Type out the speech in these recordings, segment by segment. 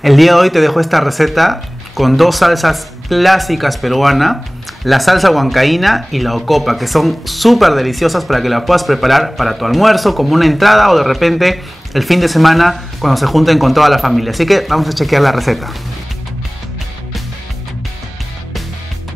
El día de hoy te dejo esta receta con dos salsas clásicas peruanas, la salsa huancaína y la ocopa, que son súper deliciosas para que la puedas preparar para tu almuerzo, como una entrada o de repente el fin de semana cuando se junten con toda la familia. Así que vamos a chequear la receta.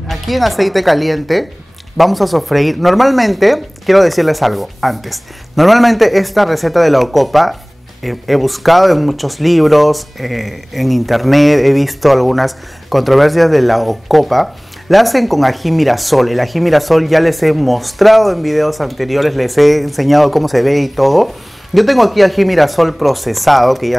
Aquí en aceite caliente vamos a sofreír. Normalmente, quiero decirles algo antes. Normalmente esta receta de la ocopa he, buscado en muchos libros, eh, en internet, he visto algunas controversias de la ocopa. La hacen con ají mirasol. El ají mirasol ya les he mostrado en videos anteriores, les he enseñado cómo se ve y todo. Yo tengo aquí ají mirasol procesado que ya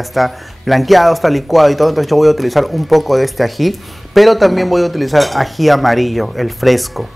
está blanqueado, está licuado y todo. Entonces yo voy a utilizar un poco de este ají. Pero también voy a utilizar ají amarillo, el fresco.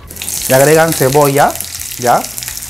Le agregan cebolla, ¿ya?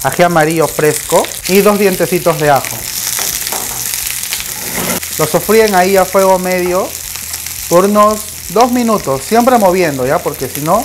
Ají amarillo fresco y dos dientecitos de ajo. Lo sofríen ahí a fuego medio por unos dos minutos, siempre moviendo, ¿ya? Porque si no,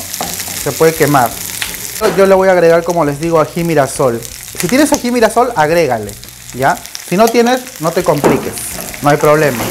se puede quemar. Yo le voy a agregar, como les digo, ají mirasol. Si tienes ají mirasol, agrégale, ¿ya? Si no tienes, no te compliques, no hay problema.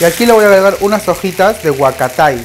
Y aquí le voy a agregar unas hojitas de huacatay.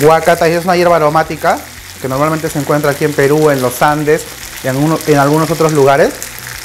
Huacatay es una hierba aromática que normalmente se encuentra aquí en Perú, en los Andes y en algunos otros lugares.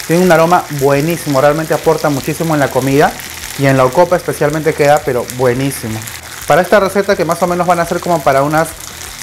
Tiene un aroma buenísimo, realmente aporta muchísimo en la comida y en la ocopa especialmente queda pero buenísimo. Para esta receta que más o menos van a ser como para unas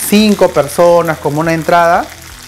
5 personas como una entrada,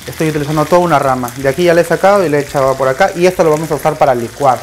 estoy utilizando toda una rama. De aquí ya le he sacado y le he echado por acá y esto lo vamos a usar para licuar.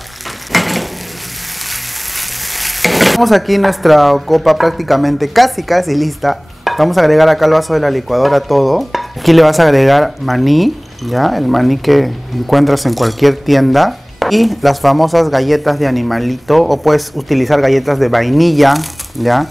Tenemos aquí nuestra copa prácticamente casi casi lista. Vamos a agregar acá el vaso de la licuadora todo. Aquí le vas a agregar maní ya el maní que encuentras en cualquier tienda. Y las famosas galletas de animalito o puedes utilizar galletas de vainilla ya.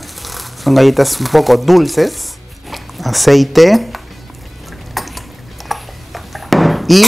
Son galletas un poco dulces. Aceite. Y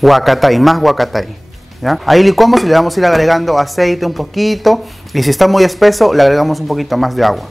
guacatay más guacatay ¿ya? ahí licuamos y le vamos a ir agregando aceite un poquito. Y si está muy espeso le agregamos un poquito más de agua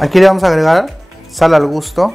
Aquí le vamos a agregar sal al gusto.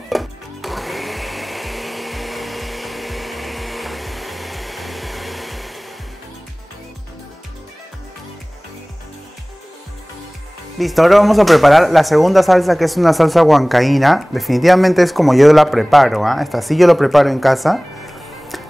Listo, ahora vamos a preparar la segunda salsa que es una salsa huancaína. Definitivamente es como yo la preparo, ¿ah? esta sí yo lo preparo en casa.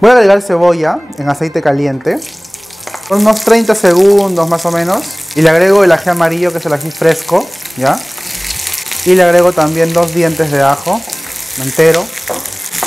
Voy a agregar cebolla en aceite caliente, unos 30 segundos más o menos. Y le agrego el ají amarillo que es el ají fresco, ¿ya? Y le agrego también dos dientes de ajo entero.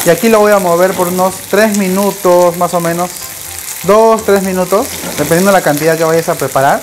Y aquí lo voy a mover por unos 3 minutos más o menos. 2-3 minutos dependiendo de la cantidad que vayas a preparar.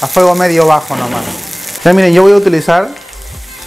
A fuego medio bajo nomás. Ya miren yo voy a utilizar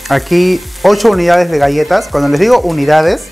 aquí 8 unidades de galletas. Cuando les digo unidades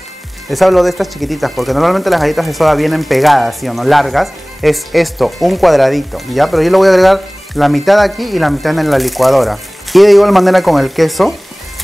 les hablo de estas chiquititas porque normalmente las galletas de soda vienen pegadas ¿sí o no? largas. Es esto un cuadradito ya pero yo lo voy a agregar la mitad aquí y la mitad en la licuadora y de igual manera con el queso,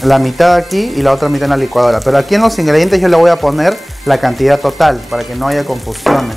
la mitad aquí y la otra mitad en la licuadora. Pero aquí en los ingredientes yo le voy a poner la cantidad total para que no haya confusiones.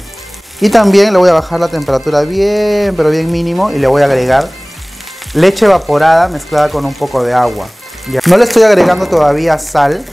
Y también le voy a bajar la temperatura bien, pero bien mínimo y le voy a agregar leche evaporada mezclada con un poco de agua. No le estoy agregando todavía sal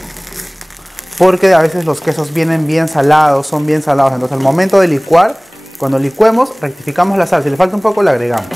porque a veces los quesos vienen bien salados, son bien salados. Entonces al momento de licuar, cuando licuemos, rectificamos la sal. Si le falta un poco, le agregamos.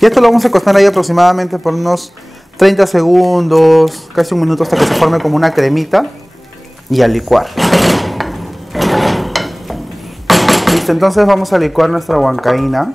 Y esto lo vamos a cocinar ahí aproximadamente por unos 30 segundos, casi un minuto hasta que se forme como una cremita y a licuar. Listo, entonces vamos a licuar nuestra huancaína.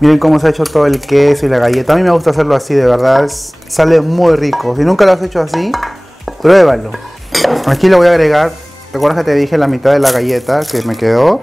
Miren cómo se ha hecho todo el queso y la galleta. A mí me gusta hacerlo así, de verdad, sale muy rico. Si nunca lo has hecho así, pruébalo. Aquí le voy a agregar, recuerda que te dije la mitad de la galleta que me quedó.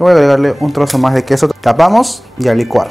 Voy a agregarle un trozo más de queso. Tapamos y a licuar.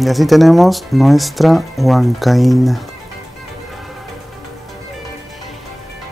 Y así tenemos nuestra huancaína.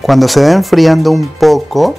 Cuando se va enfriando un poco,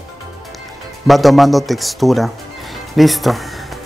va tomando textura. Listo.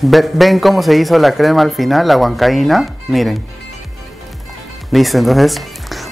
¿Ven cómo se hizo la crema al final, la huancaína? Miren. Listo, entonces...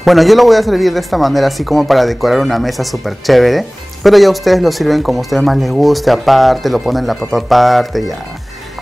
Bueno, yo lo voy a servir de esta manera, así como para decorar una mesa súper chévere. Pero ya ustedes lo sirven como a ustedes más les guste, aparte, lo ponen la papa aparte, ya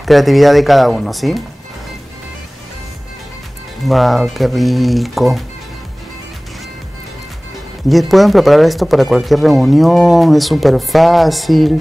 creatividad de cada uno, ¿sí? Wow, qué rico. Y pueden preparar esto para cualquier reunión, es súper fácil.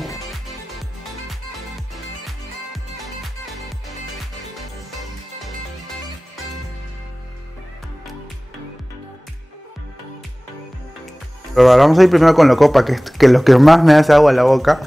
vamos a ir primero con la copa, que es lo que más me hace agua en la boca.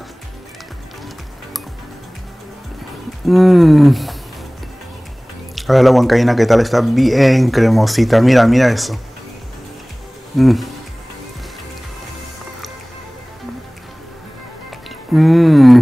Mmm. A ver la huancaína que tal, está bien cremosita. Mira, mira eso. Mmm. Mmm.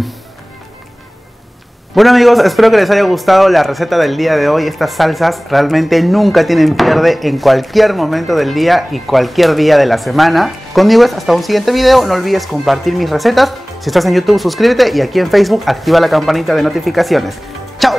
Bueno amigos, espero que les haya gustado la receta del día de hoy. Estas salsas realmente nunca tienen pierde en cualquier momento del día y cualquier día de la semana. Conmigo es hasta un siguiente video. No olvides compartir mis recetas. Si estás en YouTube, suscríbete y aquí en Facebook activa la campanita de notificaciones. ¡Chao!